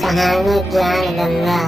Sahani Gyan Ganga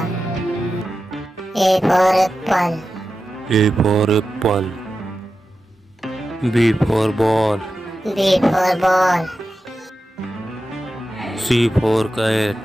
A for apple A for apple. B for ball. B for ball C for cat.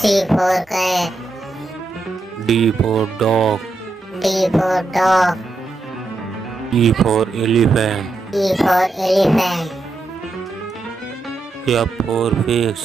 C for cat D for dog. D for dog E for elephant. E for elephant F for fish.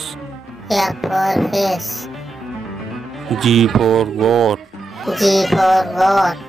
F for fish G for goat. G for god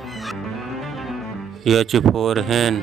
H for hen.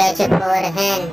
H for hen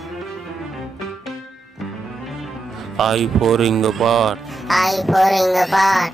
I for ingapar. I for इंगबार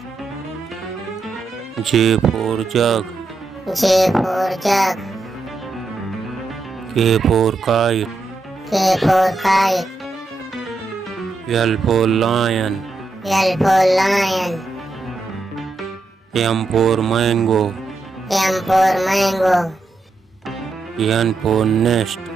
J for jug. J for jug K for kite. K for kite L for lion. L for lion M for mango. M for mango N for nest.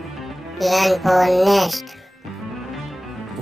N for nest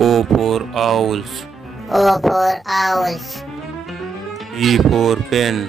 O for owls. O for owls E for pen.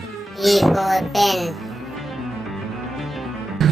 E for pen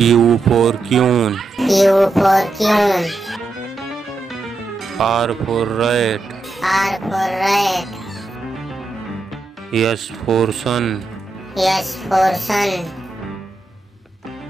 Q for queen. Q for queen R for rat. are. Yes for sun. Yes for sun.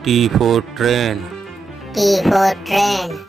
T for train. T for train.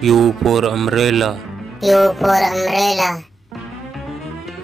U for umbrella. U for umbrella.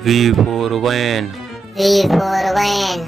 V for van. V for van.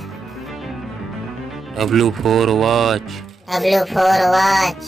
W for watch. W for watch.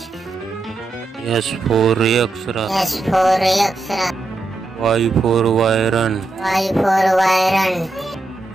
S for extra. S for extra. Y for iron. Y for iron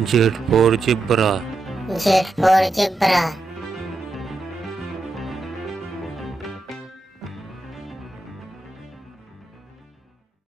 Z for zebra. Z for zebra